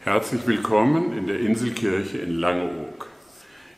Herzlich willkommen in der Inselkirche in Langeoog.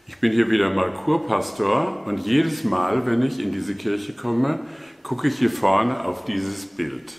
Ich bin hier wieder mal Kurpastor und jedes Mal, wenn ich in diese Kirche komme, gucke ich hier vorne auf dieses Bild.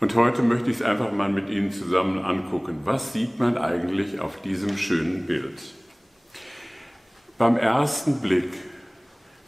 Und heute möchte ich es einfach mal mit Ihnen zusammen angucken. Was sieht man eigentlich auf diesem schönen Bild? Beim ersten Blick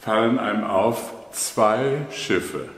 fallen einem auf zwei Schiffe.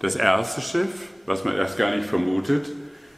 Das erste Schiff, was man erst gar nicht vermutet,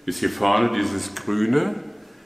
ist hier vorne dieses grüne,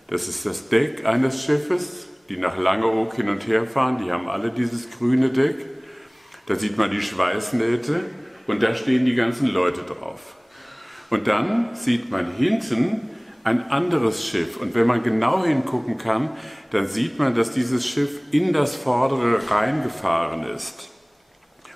das ist das Deck eines Schiffes, die nach Langeoog hin und her fahren. Die haben alle dieses grüne Deck. Da sieht man die Schweißnähte und da stehen die ganzen Leute drauf. Und dann sieht man hinten ein anderes Schiff. Und wenn man genau hingucken kann, dann sieht man, dass dieses Schiff in das vordere reingefahren ist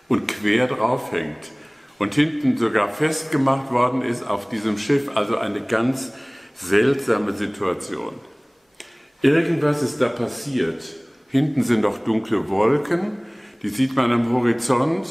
und quer drauf hängt. Und hinten sogar festgemacht worden ist auf diesem Schiff, also eine ganz seltsame Situation. Irgendwas ist da passiert. Hinten sind noch dunkle Wolken, die sieht man am Horizont.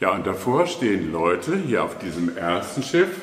Ja, und davor stehen Leute hier auf diesem ersten Schiff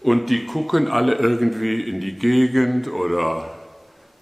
und die gucken alle irgendwie in die Gegend oder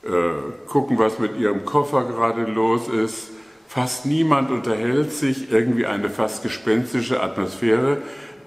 äh, gucken, was mit ihrem Koffer gerade los ist. Fast niemand unterhält sich, irgendwie eine fast gespenstische Atmosphäre,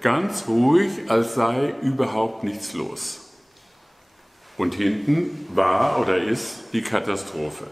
ganz ruhig, als sei überhaupt nichts los. Und hinten war oder ist die Katastrophe.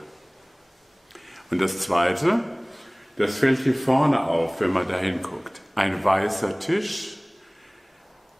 Und das Zweite, das fällt hier vorne auf, wenn man da hinguckt. Ein weißer Tisch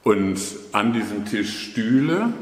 und an diesem Tisch Stühle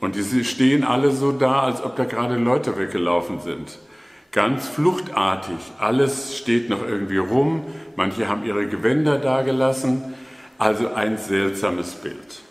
und die stehen alle so da, als ob da gerade Leute weggelaufen sind. Ganz fluchtartig, alles steht noch irgendwie rum, manche haben ihre Gewänder dagelassen, also ein seltsames Bild.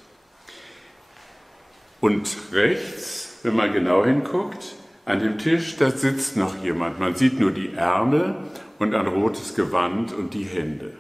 Und rechts, wenn man genau hinguckt, an dem Tisch, da sitzt noch jemand. Man sieht nur die Ärmel und ein rotes Gewand und die Hände.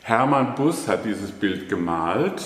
Hermann Buss hat dieses Bild gemalt.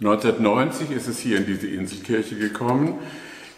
1990 ist es hier in diese Inselkirche gekommen.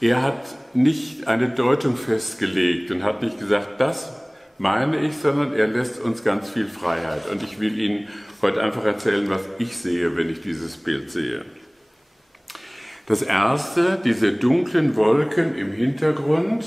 Er hat nicht eine Deutung festgelegt und hat nicht gesagt, das meine ich, sondern er lässt uns ganz viel Freiheit. Und ich will Ihnen heute einfach erzählen, was ich sehe, wenn ich dieses Bild sehe. Das erste, diese dunklen Wolken im Hintergrund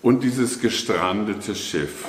und dieses gestrandete Schiff.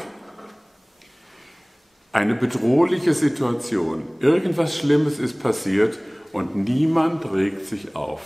Eine bedrohliche Situation. Irgendwas Schlimmes ist passiert und niemand regt sich auf.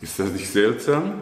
Ist das nicht seltsam?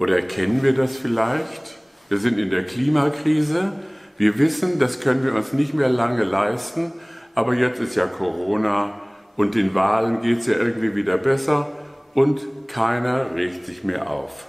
Oder erkennen wir das vielleicht? Wir sind in der Klimakrise. Wir wissen, das können wir uns nicht mehr lange leisten. Aber jetzt ist ja Corona und den Wahlen geht es ja irgendwie wieder besser und keiner regt sich mehr auf.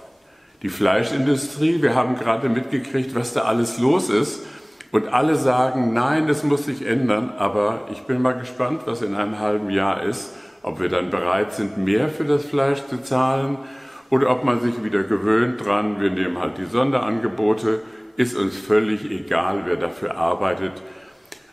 Die Fleischindustrie, wir haben gerade mitgekriegt, was da alles los ist. Und alle sagen, nein, das muss sich ändern. Aber ich bin mal gespannt, was in einem halben Jahr ist. Ob wir dann bereit sind, mehr für das Fleisch zu zahlen oder ob man sich wieder gewöhnt dran, wir nehmen halt die Sonderangebote, ist uns völlig egal, wer dafür arbeitet.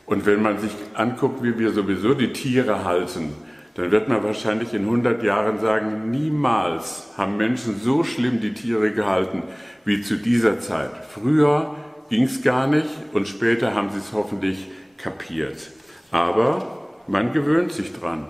Und wenn man sich anguckt, wie wir sowieso die Tiere halten, dann wird man wahrscheinlich in 100 Jahren sagen, niemals haben Menschen so schlimm die Tiere gehalten wie zu dieser Zeit. Früher ging es gar nicht und später haben sie es hoffentlich kapiert. Aber man gewöhnt sich dran.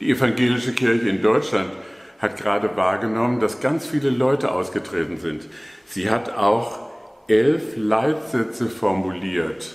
Die evangelische Kirche in Deutschland hat gerade wahrgenommen, dass ganz viele Leute ausgetreten sind. Sie hat auch elf Leitsätze formuliert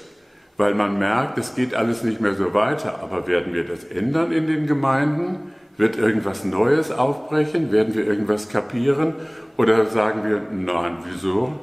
weil man merkt, es geht alles nicht mehr so weiter. Aber werden wir das ändern in den Gemeinden? Wird irgendwas Neues aufbrechen? Werden wir irgendwas kapieren? Oder sagen wir, nein, wieso?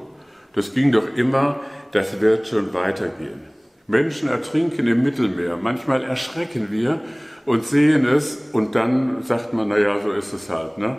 Das ging doch immer, das wird schon weitergehen. Menschen ertrinken im Mittelmeer. Manchmal erschrecken wir und sehen es und dann sagt man, naja, so ist es halt. Ne?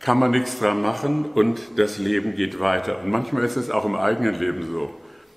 Kann man nichts dran machen und das Leben geht weiter. Und manchmal ist es auch im eigenen Leben so.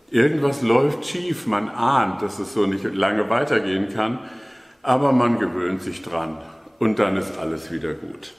Irgendwas läuft schief, man ahnt, dass es so nicht lange weitergehen kann, aber man gewöhnt sich dran und dann ist alles wieder gut.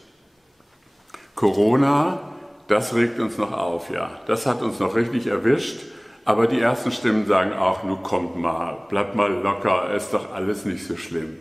Corona, das regt uns noch auf, ja. Das hat uns noch richtig erwischt, Aber die ersten Stimmen sagen auch, nun kommt mal, bleibt mal locker, ist doch alles nicht so schlimm.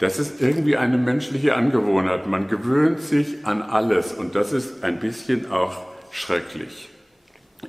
Das ist irgendwie eine menschliche Angewohnheit. Man gewöhnt sich an alles und das ist ein bisschen auch schrecklich.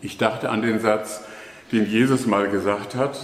Ich dachte an den Satz, den Jesus mal gesagt hat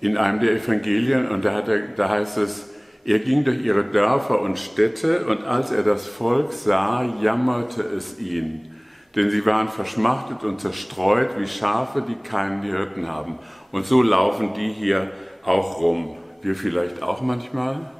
in einem der Evangelien und da, er, da heißt es, er ging durch ihre Dörfer und Städte und als er das Volk sah, jammerte es ihn denn sie waren verschmachtet und zerstreut wie Schafe, die keinen Hirten haben. Und so laufen die hier auch rum. Wir vielleicht auch manchmal?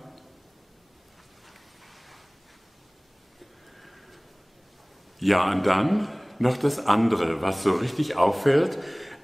Ja, und dann noch das andere, was so richtig auffällt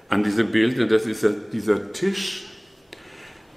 an diesem Bild, und das ist dieser Tisch.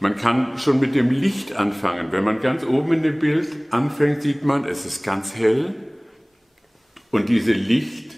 Man kann schon mit dem Licht anfangen. Wenn man ganz oben in dem Bild anfängt, sieht man, es ist ganz hell. Und diese Licht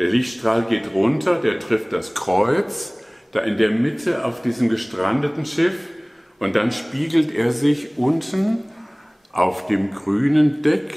der Lichtstrahl geht runter, der trifft das Kreuz, da in der Mitte auf diesem gestrandeten Schiff und dann spiegelt er sich unten auf dem grünen Deck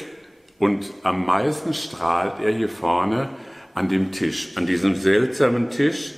und am meisten strahlt er hier vorne an dem Tisch, an diesem seltsamen Tisch.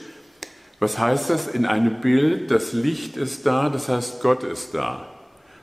Was heißt das in einem Bild? Das Licht ist da, das heißt Gott ist da.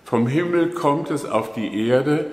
Vom Himmel kommt es auf die Erde.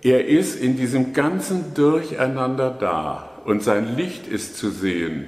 Er ist in diesem ganzen Durcheinander da und sein Licht ist zu sehen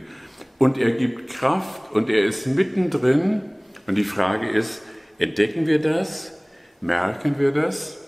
und er gibt Kraft und er ist mittendrin. Und die Frage ist, entdecken wir das? Merken wir das?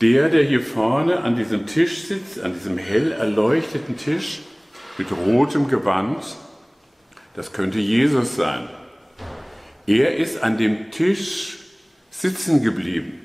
Der, der hier vorne an diesem Tisch sitzt, an diesem hell erleuchteten Tisch mit rotem Gewand, das könnte Jesus sein. Er ist an dem Tisch sitzen geblieben.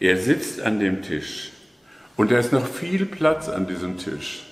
Er sitzt an dem Tisch und da ist noch viel Platz an diesem Tisch.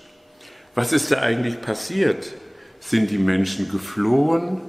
Was ist da eigentlich passiert? Sind die Menschen geflohen?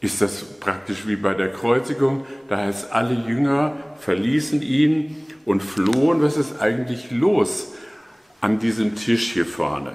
Ist das praktisch wie bei der Kreuzigung? Da heißt, alle Jünger verließen ihn und flohen. Was ist eigentlich los an diesem Tisch hier vorne?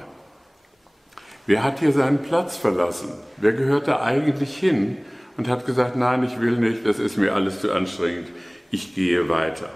Wer hat hier seinen Platz verlassen? Wer gehört da eigentlich hin und hat gesagt, nein, ich will nicht, das ist mir alles zu anstrengend, ich gehe weiter.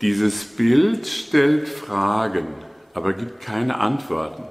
Dieses Bild stellt Fragen aber gibt keine Antworten.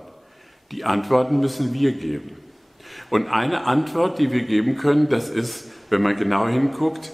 Die Antworten müssen wir geben. Und eine Antwort, die wir geben können, das ist, wenn man genau hinguckt,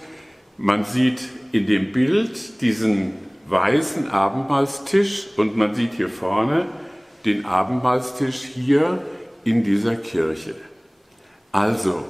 man sieht in dem Bild diesen weißen Abendmahlstisch und man sieht hier vorne den Abendmahlstisch hier in dieser Kirche. Also,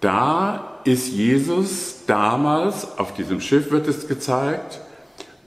da ist Jesus damals, auf diesem Schiff wird es gezeigt,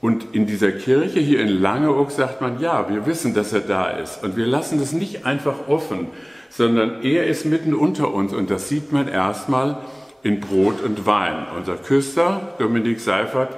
und in dieser Kirche hier in Langeoog sagt man, ja, wir wissen, dass er da ist. Und wir lassen das nicht einfach offen, sondern er ist mitten unter uns. Und das sieht man erstmal in Brot und Wein. Unser Küster, Dominik Seifert,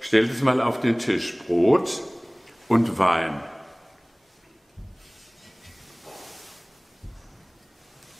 stellt es mal auf den Tisch. Brot und Wein.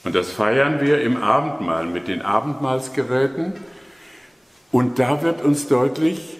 Und das feiern wir im Abendmahl mit den Abendmahlsgeräten. Und da wird uns deutlich,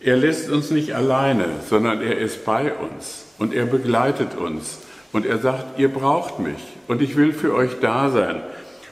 er lässt uns nicht alleine, sondern er ist bei uns und er begleitet uns und er sagt, ihr braucht mich und ich will für euch da sein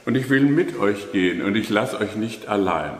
und ich will mit euch gehen und ich lasse euch nicht allein.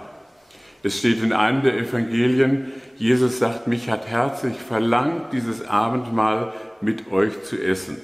Es steht in einem der Evangelien, Jesus sagt, mich hat herzlich verlangt, dieses Abendmahl mit euch zu essen.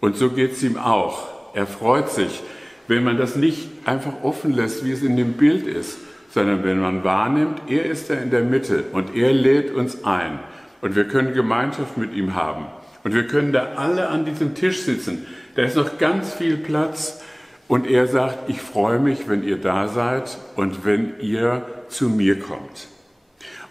Und so geht es ihm auch. Er freut sich, wenn man das nicht einfach offen lässt, wie es in dem Bild ist, sondern wenn man wahrnimmt, er ist da in der Mitte und er lädt uns ein und wir können Gemeinschaft mit ihm haben und wir können da alle an diesem Tisch sitzen. Da ist noch ganz viel Platz und er sagt, ich freue mich, wenn ihr da seid und wenn ihr zu mir kommt.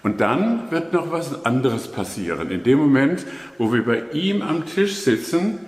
Und dann wird noch was anderes passieren. In dem Moment, wo wir bei ihm am Tisch sitzen,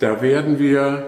da werden wir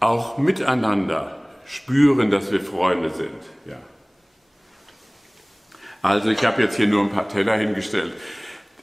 auch miteinander spüren, dass wir Freunde sind. Ja. Also ich habe jetzt hier nur ein paar Teller hingestellt.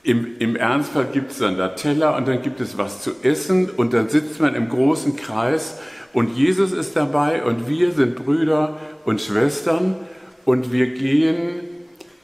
Im, im Ernstfall gibt es dann da Teller und dann gibt es was zu essen und dann sitzt man im großen Kreis und Jesus ist dabei und wir sind Brüder und Schwestern und wir gehen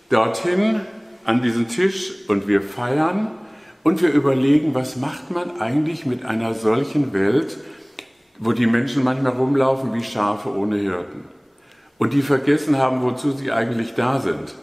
dorthin an diesen Tisch und wir feiern und wir überlegen, was macht man eigentlich mit einer solchen Welt, wo die Menschen manchmal rumlaufen wie Schafe ohne Hirten und die vergessen haben, wozu sie eigentlich da sind.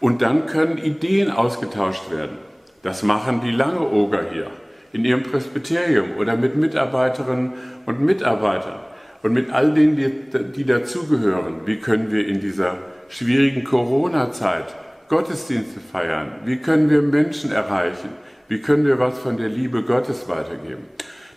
Und dann können Ideen ausgetauscht werden. Das machen die Langeoger hier in ihrem Presbyterium oder mit Mitarbeiterinnen und Mitarbeitern. Und mit all denen, die, die dazugehören, wie können wir in dieser schwierigen Corona-Zeit Gottesdienste feiern? Wie können wir Menschen erreichen? Wie können wir was von der Liebe Gottes weitergeben?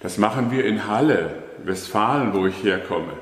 Das machen wir in Halle, Westfalen, wo ich herkomme.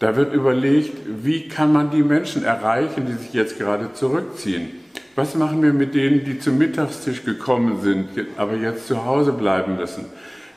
Da wird überlegt, wie kann man die Menschen erreichen, die sich jetzt gerade zurückziehen? Was machen wir mit denen, die zum Mittagstisch gekommen sind, aber jetzt zu Hause bleiben müssen?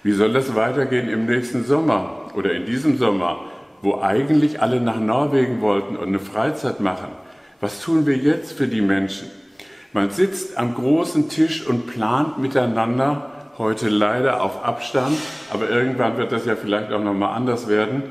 Wie soll das weitergehen im nächsten Sommer oder in diesem Sommer, wo eigentlich alle nach Norwegen wollten und eine Freizeit machen? Was tun wir jetzt für die Menschen? Man sitzt am großen Tisch und plant miteinander, heute leider auf Abstand, aber irgendwann wird das ja vielleicht auch nochmal anders werden.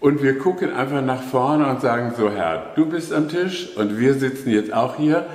Und wir gucken einfach nach vorne und sagen so, Herr, du bist am Tisch und wir sitzen jetzt auch hier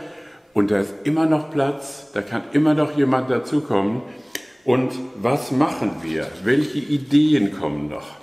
und da ist immer noch Platz, da kann immer noch jemand dazukommen. Und was machen wir? Welche Ideen kommen noch?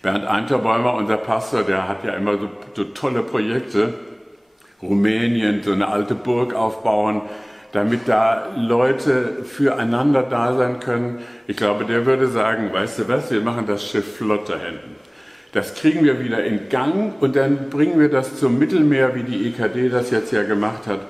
Bernd Einterbäumer, unser Pastor, der hat ja immer so, so tolle Projekte. Rumänien, so eine alte Burg aufbauen, damit da Leute füreinander da sein können. Ich glaube, der würde sagen, weißt du was, wir machen das Schiff flott da hinten. Das kriegen wir wieder in Gang und dann bringen wir das zum Mittelmeer, wie die EKD das jetzt ja gemacht hat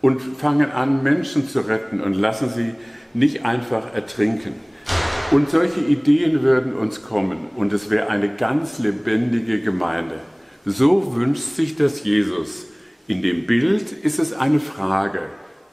und fangen an, Menschen zu retten und lassen sie nicht einfach ertrinken. Und solche Ideen würden uns kommen und es wäre eine ganz lebendige Gemeinde. So wünscht sich das Jesus. In dem Bild ist es eine Frage.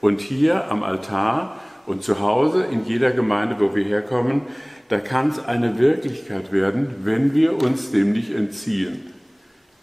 Und hier am Altar und zu Hause in jeder Gemeinde, wo wir herkommen, da kann es eine Wirklichkeit werden, wenn wir uns dem nicht entziehen.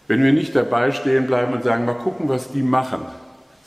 Wenn wir nicht dabei stehen bleiben und sagen, mal gucken, was die machen,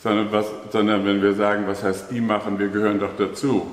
sondern, was, sondern wenn wir sagen, was heißt die machen, wir gehören doch dazu.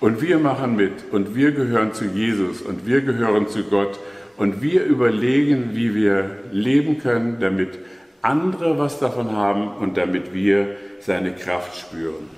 Und wir machen mit und wir gehören zu Jesus und wir gehören zu Gott und wir überlegen, wie wir leben können, damit andere was davon haben und damit wir seine Kraft spüren.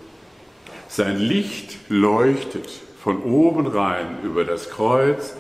Sein Licht leuchtet von oben rein über das Kreuz,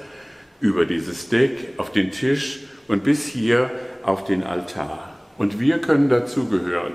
über dieses Deck, auf den Tisch und bis hier auf den Altar. Und wir können dazugehören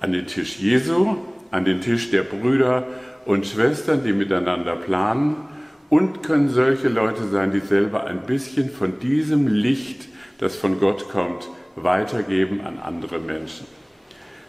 an den Tisch Jesu, an den Tisch der Brüder und Schwestern, die miteinander planen und können solche Leute sein, die selber ein bisschen von diesem Licht, das von Gott kommt, weitergeben an andere Menschen.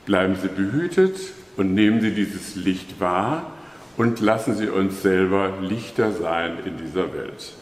Bleiben Sie behütet und nehmen Sie dieses Licht wahr und lassen Sie uns selber Lichter sein in dieser Welt.